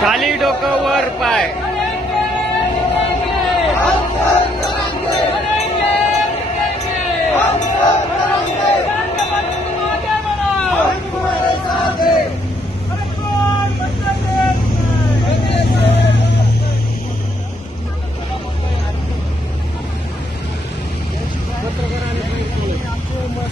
खाली डोकं वर पाय.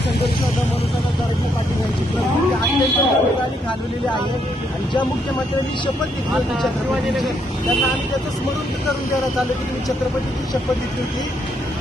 संघर्ष मनोसाला तारखे पाटील यांची प्रकृती अत्यंत गंभीर खालवलेली आहे आणि ज्या मुख्यमंत्र्यांनी शपथ घेतली होती छत्रपतीची त्यांना आम्ही त्याचं स्मरण करून द्यायला चाललो की तुम्ही छत्रपतीची शपथ घेतली होती.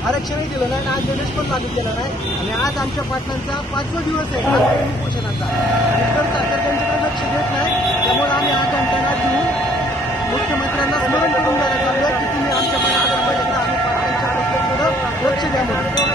आरक्षणही दिलं नाही आणि आज गणेश पण लागू केला नाही. आणि आज आमच्या पाटलांचा पाचवा दिवस आहे. उपोषणाचा तर त्यांच्याकडे लक्ष देत नाही. त्यामुळे आम्ही आज अंतरात घेऊन मुख्यमंत्र्यांना स्मरण करून द्यायला चाललो की तुम्ही आमच्या पाटलांच्या प्रत्येकाकडे लक्ष द्या म्हणून.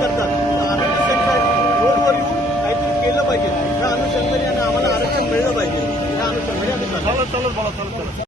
करतात. आरक्षण त्यांच्या रोडवर येऊन काहीतरी केलं पाहिजे. त्या अनुषंगाने आणि आम्हाला आरक्षण मिळलं पाहिजे. त्या अनुषंगाने आम्ही करतो.